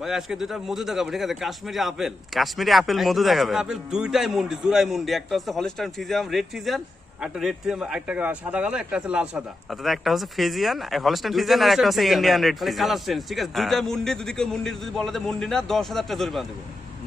ভাই আজকে দুইটা মধু দেখাবো ঠিক আছে? কাশ্মীরি আপেল। কাশ্মীরি আপেল মধু দেখাবে আপেল দুইটাই মুন্ডি জুরাই মুন্ডি। একটা হচ্ছে হলিস্টাইন ফ্রিজিয়াম রেড ফ্রিজিয়ান একটা রেড একটা সাদা কালো একটা আছে লাল সাদা। অর্থাৎ একটা হচ্ছে ফিজিয়ান হলস্টাইন ফিজিয়ান আর একটা হচ্ছে Indian red Friesian colour change ঠিক আছে? দুইটা মুন্ডি যদি কেউ মুন্ডি যদি বলাতে মুন্ডি না দশ হাজার টাকা জরিমানা দেবো।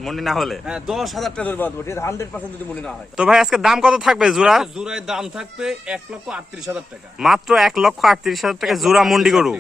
মন্ডি না হলে? হ্যাঁ দশ হাজার টাকা জরিমানা দেবো ঠিক হান্ড্রেড পার্সেন্ট যদি মুন্ডি না হয়। তো ভাই আজকে দাম কত থাকবে জোড়া দাম থাকবে এক লক্ষ আটত্রিশ হাজার টাকা। মাত্র এক লক্ষ আটত্রিশ হাজার টাকা জোড়া মুন্ডি গরু।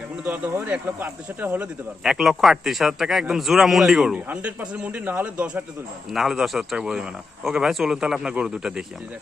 এক লক্ষ আটত্রিশ হাজার টাকা হলে দিতে পারব। এক লক্ষ আটত্রিশ হাজার টাকা একদম জোড়া মুন্ডি গরু। হান্ড্রেড পার্সেন্ট মুন্ডি না হলে দশ হাজার টাকা না হলে দশ হাজার টাকা বলবে না। ওকে ভাই চলুন তাহলে আপনার গরু দুটা দেখি আমরা।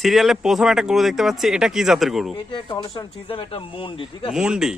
সিরিয়ালে প্রথম একটা গরু দেখতে পাচ্ছি এটা কি জাতের গরু? এটা একটা হলিস্টাইন ফ্রিজিয়াম একটা মুন্ডি ঠিক আছে? মুন্ডি?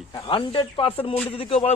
যদি কেউ বলে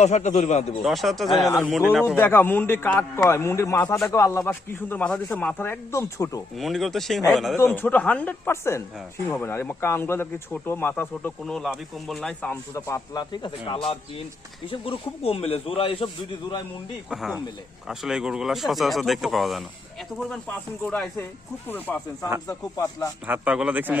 হাজার জরিমানা দেবো। দশ হাজার টাকা হ্যাঁ, মুন্ডি না দেখা মুন্ডি কাক কয়? মুন্ডির মাথা দেখো আল্লাহ পাক কি সুন্দর মাথা দিচ্ছে মাথার একদম ছোট। মুন্ডি গরু তো সিং হবে না একদম ছোট হান্ড্রেড পার্সেন্ট হ্যাঁ। ঠিক হবে না। আর কানগুলো দেখি ছোট মাথা ছোট কোনো লাভি কম্বল নাই চামচুটা পাতলা ঠিক আছে? কালার পিন এসব গরু খুব কম মেলে। জোড়া এসব দুইটি জোড়ায় মুন্ডি খুব হ্যাঁ। কম মেলে। আসলে এই গরুগুলো সচরাচর দেখতে পাওয়া যায় না। এত পরিমাণ পার্সেন্ট গরু আছে খুব কমে পার্সেন্ট চামচুটা খুব পাতলা। হাত পা গুলো দেখছি হ্যাঁ,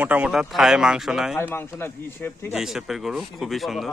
মোটা মোটা থায় মাংস নাই। থায় মাংস নাই ভি শেপ ঠিক আছে? শেপের গরু খুবই সুন্দর।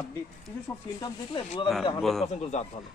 এসব সব দেখলে বোঝা হ্যাঁ, যাবে 100% করে জাত ভালো।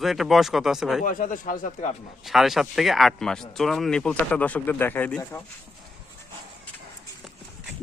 তো এটা বয়স কত আছে ভাই? বয়স আছে সাড়ে সাত থেকে আট মাস। সাড়ে সাত থেকে আট মাস। চলুন আমরা নিপুল চারটা দর্শকদের দেখাই দিই। দেখাও।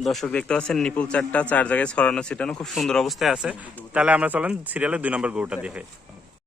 দর্শক দেখতে পাচ্ছেন নিপুল চারটা চার জায়গায় ছড়ানো ছিটানো খুব সুন্দর অবস্থায় আছে। তাহলে আমরা চলেন সিরিয়ালে দুই নম্বর গরুটা দেখে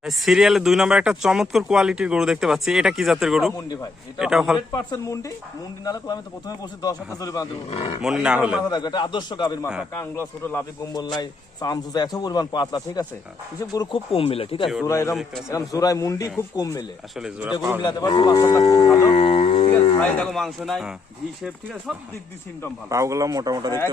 সিরিয়ালে দুই নম্বর একটা চমৎকার কোয়ালিটির গরু দেখতে পাচ্ছি। এটা কি জাতের গরু? মুন্ডি ভাই। এটা এটা 100% মুন্ডি। মুন্ডি না হলে আমি তো প্রথমে বলছি 10 হাজার জরিমানা দেবো মুন্ডি না হলে? এটা আদর্শ গাভীর মাথা। হ্যাঁ। ছোট লাভি কম্বল নাই সামসুজা এত পরিমাণ পাতলা ঠিক আছে? এসব গরু খুব কম মেলে ঠিক আছে? জোড়া এরকম এরকম জোড়ায় মুন্ডি খুব কম মেলে। আসলে জোড়া গরু মিলাতে মাথাটা ভালো। ঠিক দেখো মাংস নাই হ্যাঁ। ভি শেপ ঠিক আছে? সব দিক দিয়ে সিমটম ভালো। পাওগুলো মোটা মোটা দেখতে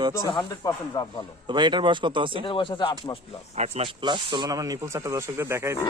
একদম 100% জাত ভালো। তো ভাই এটার বয়স কত আছে? এটার বয়স আছে 8 মাস প্লাস মাস প্লাস চলুন আমরা নিপুল চারটা দর্শকদের দেখাই দিই।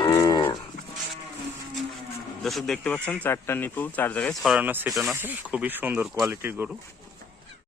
দর্শক দেখতে পাচ্ছেন চারটা নিপুল চার জায়গায় ছড়ানো ছিটানো আছে। খুবই সুন্দর কোয়ালিটির গরু।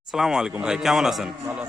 আসসালামু আলাইকুম ভাই কেমন আছেন? ভালো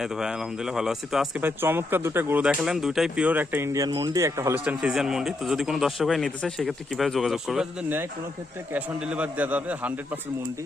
এই তো ভাই আলহামদুলিল্লাহ ভালো আছি। তো আজকে ভাই চমৎকার দুটো গরু দেখালেন। দুইটাই পিওর একটা ইন্ডিয়ান মুন্ডি একটা হলিস্টাইন ফিজিয়ান মুন্ডি। তো যদি কোনো দর্শক ভাই নিতে চায় সেক্ষেত্রে কীভাবে যোগাযোগ করবে? যদি নেয় কোনো ক্ষেত্রে ক্যাশ অন ডেলিভারি দেওয়া যাবে হান্ড্রেড পার্সেন্ট মুন্ডি।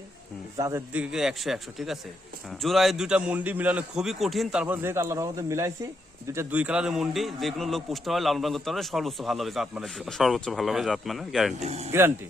যাদের দিকে একশো একশো ঠিক আছে? হ্যাঁ। জোড়ায় দুইটা মুন্ডি মিলানো খুবই কঠিন। তারপর যেহেতু আল্লাহ রহমতে মিলাইছি। দুইটা দুই কালারের মুন্ডি। যে কোনো লোক পুষ্ট হয় লালন পালন করতে পারবে সর্বোচ্চ ভালো হবে জাতমানের দিকে। সর্বোচ্চ ভালো হবে জাত মানে গ্যারান্টি গ্যারান্টি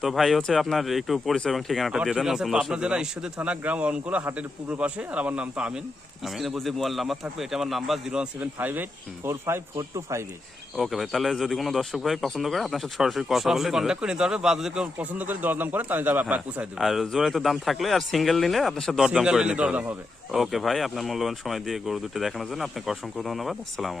তো ভাই হচ্ছে আপনার একটু পরিচয় এবং ঠিকানাটা দিয়ে দেন নতুন পাবনা জেলা ঈশ্বরদী থানা গ্রাম অনকোলা হাটের পূর্ব পাশে। আর আমার নাম তো আমিন। স্ক্রিনে বলতে মোবাইল নাম্বার থাকবে। এটা আমার number zero one seven five eight four five four two five eight. Okay ভাই তাহলে যদি কোনো দর্শক ভাই পছন্দ করে আপনার সাথে সরাসরি কথা বলে কন্ট্যাক্ট করে নিতে পারবে বা যদি কেউ পছন্দ করে দরদাম করে তাহলে যাবে আপনার পৌঁছায় দেবো। আর জোড়ায় তো দাম থাকলে আর সিঙ্গেল নিলে আপনার সাথে দরদাম করে নিতে হবে। ওকে ভাই আপনার মূল্যবান সময় দিয়ে গরু দুটো দেখানোর জন্য আপনাকে অসংখ্য ধন্যবাদ। আসসালামু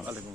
আলাইকুম।